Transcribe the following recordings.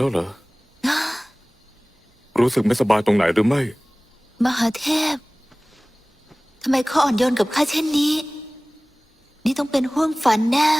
ตื่นแล้วเหรอ รู้สึกไม่สบายตรงไหนหรือไม่ มหาเทพ ทำไมเขาอ่อนโยนกับข้าเช่นนี้ นี่ต้องเป็นห่วงฝันแน่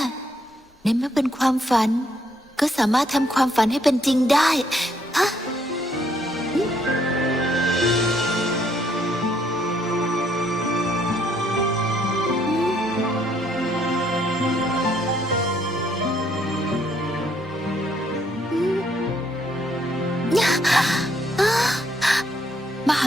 ในเมื่อเป็นความฝัน ก็สามารถทำความฝันให้เป็นจริงได้ฮะ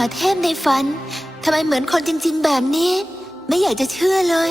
หาเทพในฝันทำไมเหมือนคนจริง ๆ แบบนี้ ไม่อยากจะเชื่อเลย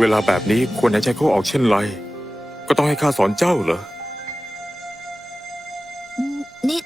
เวลาแบบนี้ควรหายใจเข้าออกเช่นไร ก็ต้องให้ข้าสอนเจ้าเหรอ นี่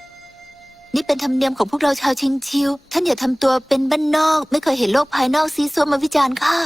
นี่เป็นธรรมเนียมของพวกเราชาวชิงชิว ท่านอย่าทำตัวเป็นบ้านนอก ไม่เคยเห็นโลกภายนอกซีซัวมาวิจารณ์ข้า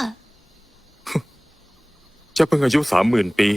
เจ้าเพิ่งอายุสามหมื่นปี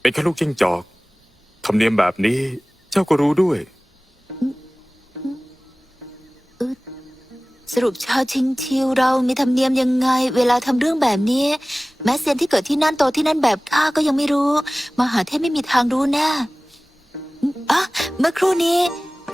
เป็นแค่ลูกจิ้งจอกทำเนียมแบบนี้ เจ้าก็รู้ด้วย สรุปชาวชิงชิวเรามีธรรมเนียมยังไง เวลาทำเรื่องแบบนี้ แม้เซียนที่เกิดที่นั่นโตที่นั่นแบบข้าก็ยังไม่รู้ มหาเทพไม่มีทางรู้แน่อะเมื่อครู่นี้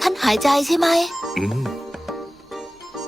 ท่านหายใจใช่ไหม อืม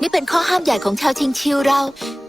นี่เป็นข้อห้ามใหญ่ของชาวชิงชิวเรา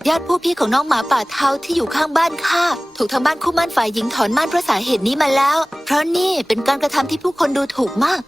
ญาติผู้พี่ของน้องหมาป่าเทาที่อยู่ข้างบ้านข้าถูกทางบ้านคู่มั่นฝ่ายหญิงถอนมั่นเพราะสาเหตุนี้มาแล้ว เพราะนี่เป็นการกระทำที่ผู้คนดูถูกมาก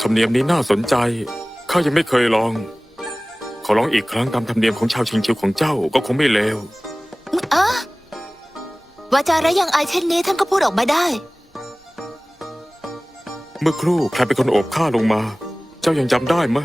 ธรรมเนียมนี้น่าสนใจ ข้ายังไม่เคยลอง ขอลองอีกครั้งตามธรรมเนียมของชาวชิงชิวของเจ้าก็คงไม่เลว อะวาจาระยังอายเช่นนี้ท่านก็พูดออกมาได้ เมื่อครู่ใครเป็นคนโอบข้าลงมา เจ้ายังจำได้ไหม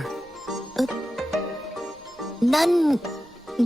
นั่น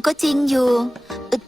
ก็จริงอยู่เอ่อ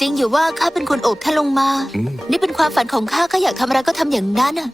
จริงอยู่ว่าข้าเป็นคนโอบท่านลงมา อืมนี่เป็นความฝันของข้าข้าอยากทำอะไรก็ทำอย่างนั้นน่ะ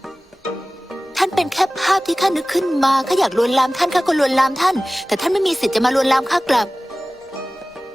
ท่านเป็นแค่ภาพที่ข้านึกขึ้นมาข้าอยากลวนลามท่านข้าก็ลวนลามท่าน แต่ท่านไม่มีสิทธิ์จะมาลวนลามข้ากลับ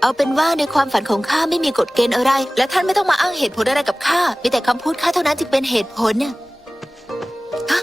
เอาเป็นว่าในความฝันของข้าไม่มีกฎเกณฑ์อะไร และท่านไม่ต้องมาอ้างเหตุผลอะไรกับข้า มีแต่คำพูดข้าเท่านั้นจึงเป็นเหตุผลน่ะฮะ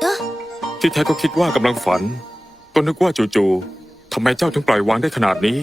เอ๊ะที่แท้ก็คิดว่ากำลังฝัน ก็นึกว่าจู่ๆทำไมเจ้าถึงปล่อยวางได้ขนาดนี้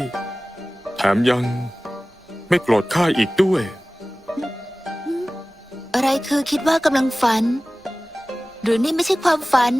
แถมยังไม่โกรธข้าอีกด้วย อะไรคือคิดว่ากำลังฝัน หรือนี่ไม่ใช่ความฝัน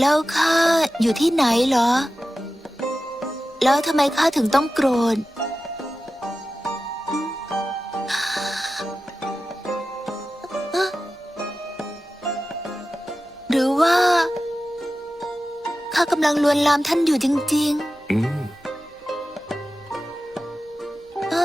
แล้วข้าอยู่ที่ไหนเหรอ แล้วทำไมข้าถึงต้องโกรธ หรือว่า ข้ากำลังลวนลามท่านอยู่จริงอืมๆอา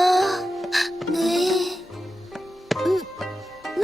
นี่อืม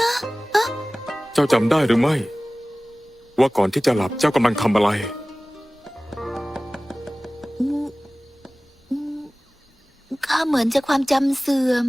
นะเจ้าจำได้หรือไม่ ว่าก่อนที่จะหลับเจ้ากำลังทำอะไร เหมือนจะความจำเสื่อม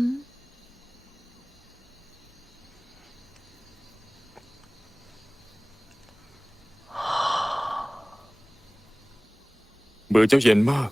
เบอร์เจ้าเย็นมาก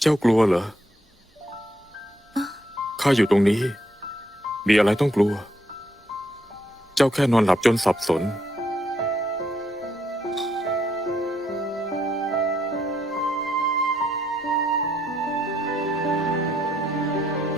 เจ้ากลัวเหรอ ข้าอยู่ตรงนี้ มีอะไรต้องกลัว เจ้าแค่นอนหลับจนสับสน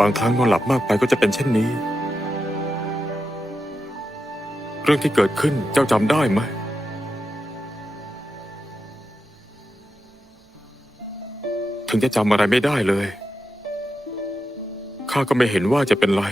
บางครั้งนอนหลับมากไปก็จะเป็นเช่นนี้ เรื่องที่เกิดขึ้นเจ้าจำได้ไหมถึงจะจำอะไรไม่ได้เลย ข้าก็ไม่เห็นว่าจะเป็นไร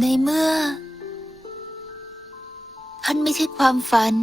ในเมื่อ ท่านไม่ใช่ความฝัน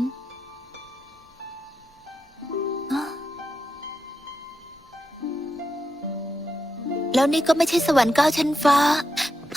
แล้วนี่ก็ไม่ใช่สวรรค์เก้าชั้นฟ้า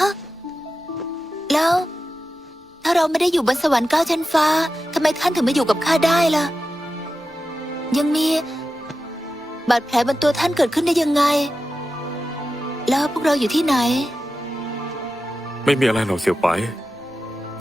ฮะแล้ว ถ้าเราไม่ได้อยู่บนสวรรค์เก้าชั้นฟ้าทำไมท่านถึงมาอยู่กับข้าได้ล่ะ ยังมี บาดแผลบนตัวท่านเกิดขึ้นได้ยังไง แล้วพวกเราอยู่ที่ไหน ไม่มีอะไรหรอกเสี่ยวไป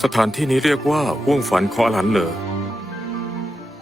สถานที่นี้เรียกว่าห้วงฝันของอลันเหรอ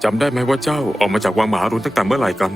จำได้ไหมว่าเจ้าออกมาจากวังมหารุนตั้งแต่เมื่อไหร่กัน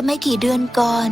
จะไม่กี่เดือนก่อน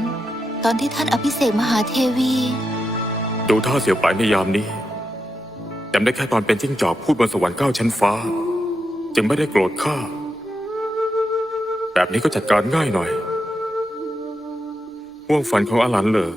ตอนที่ท่านอภิเษกมหาเทวี ดูท่าเสี่ยวไปในยามนี้จำได้แค่ตอนเป็นจิ้งจอกพูดบนสวรรค์เก้าชั้นฟ้า จึงไม่ได้โกรธข้าแบบนี้ก็จัดการง่ายหน่อยห่วงฝันของอลันเหรอ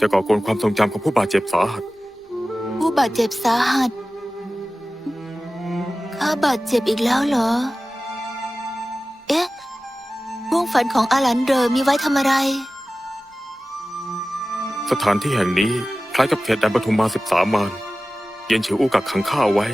จะก่อกวนความทรงจำของผู้บาดเจ็บสาหัส ผู้บาดเจ็บสาหัส ข้าบาดเจ็บอีกแล้วเหรอ ฝันของอาหลันเดอมีไว้ทำอะไร สถานที่แห่งนี้คล้ายกับเขตแดนปทุมมาสิบสามมานเย็นเฉียวอู้กักขังข้าเอาไว้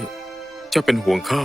เจ้าเป็นห่วงข้า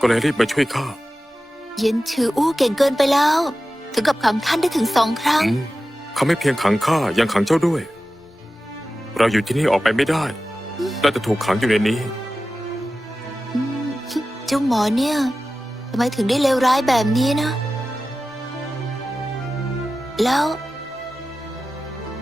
ก็เลยรีบมาช่วยข้าเย็นชื่ออู้เก่งเกินไปแล้ว ถึงกับขังท่านได้ถึงสองครั้ง อืมเขาไม่เพียงขังข้ายังขังเจ้าด้วย เราอยู่ที่นี่ออกไปไม่ได้ได้แต่ถูกขังอยู่ในนี้ อืมเจ้าหมอเนี่ยทำไมถึงได้เลวร้ายแบบนี้นะ แล้ว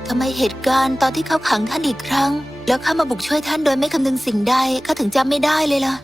ทำไมเหตุการณ์ตอนที่เขาขังท่านอีกครั้ง แล้วข้ามาบุกช่วยท่านโดยไม่คำนึงสิ่งใดข้าถึงจำไม่ได้เลยล่ะ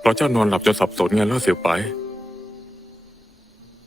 เพราะเจ้านอนหลับจนสับสนไงล่ะเสียวไป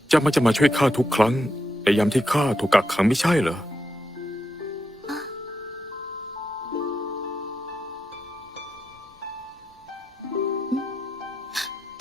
เจ้ามันจะมาช่วยข้าทุกครั้งในยามที่ข้าถูกกักขังไม่ใช่เหรอ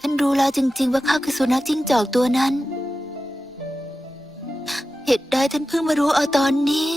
ท่านรู้แล้วจริง ๆ ว่าข้าคือสุนัขจิ้งจอกตัวนั้น เหตุใดท่านเพิ่งมารู้เอาตอนนี้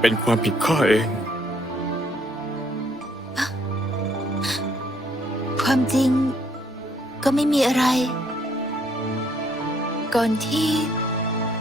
เป็นความผิดข้าเอง จริง ก็ไม่มีอะไร ก่อนที่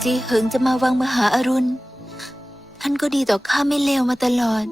จีเหิงจะมาวังมหาอรุณ ท่านก็ดีต่อข้าไม่เลวมาตลอด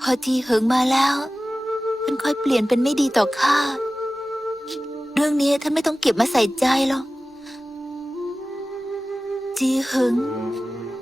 พอจีเหิงมาแล้วท่านค่อยเปลี่ยนเป็นไม่ดีต่อข้า เรื่องนี้ท่านไม่ต้องเก็บมาใส่ใจหรอก จีเหิง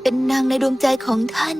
เป็นนางในดวงใจของท่าน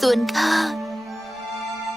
ส่วนข้า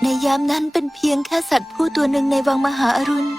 ในยามนั้นเป็นเพียงแค่สัตว์ผู้ตัวหนึ่งในวังมหาอรุณ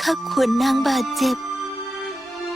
ข้าขวนนางบาดเจ็บ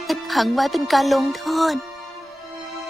ท่านขังไว้เป็นการลงโทษ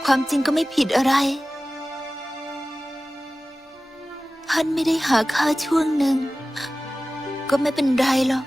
ความจริงก็ไม่ผิดอะไร ท่านไม่ได้หาข้าช่วงหนึ่ง ก็ไม่เป็นไรหรอก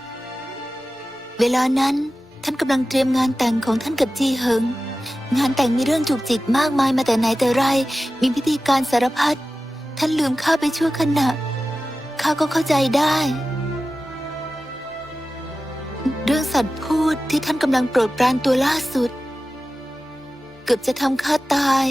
เวลานั้นท่านกำลังเตรียมงานแต่งของท่านกับจีเหิง งานแต่งมีเรื่องจุกจิกมากมายมาแต่ไหนแต่ไร มีพิธีการสารพัด ท่านลืมข้าไปชั่วขณะ ข้าก็เข้าใจได้ เรื่องสัตว์พูดที่ท่านกำลังโปรดปรานตัวล่าสุด เกือบจะทำข้าตาย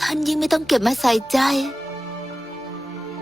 ท่านยิ่งไม่ต้องเก็บมาใส่ใจ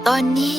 ตอนนี้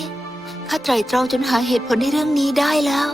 ข้าไตร่ตรองจนหาเหตุผลในเรื่องนี้ได้แล้ว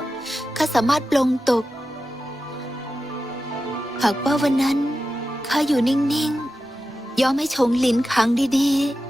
ข้าสามารถปลงตก หากว่าวันนั้นข้าอยู่นิ่งๆยอมให้ชงหลินขังดีๆ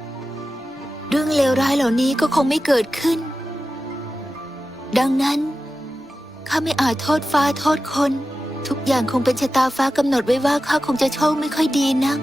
เรื่องเลวร้ายเหล่านี้ก็คงไม่เกิดขึ้น ดังนั้น ข้าไม่อาจโทษฟ้าโทษคน ทุกอย่างคงเป็นชะตาฟ้ากำหนดไว้ว่าข้าคงจะโชคไม่ค่อยดีนัก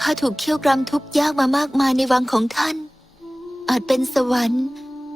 ข้าถูกเคี่ยวกรำทุกยากมามากมายในวังของท่าน อาจเป็นสวรรค์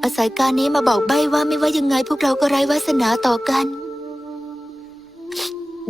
อาศัยการนี้มาบอกใบ้ว่าไม่ว่ายังไงพวกเราก็ไร้วาสนาต่อกัน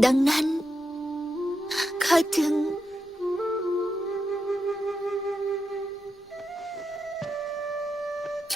ดังนั้นข้าจึง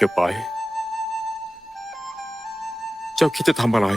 เขียวไป เจ้าคิดจะทำอะไร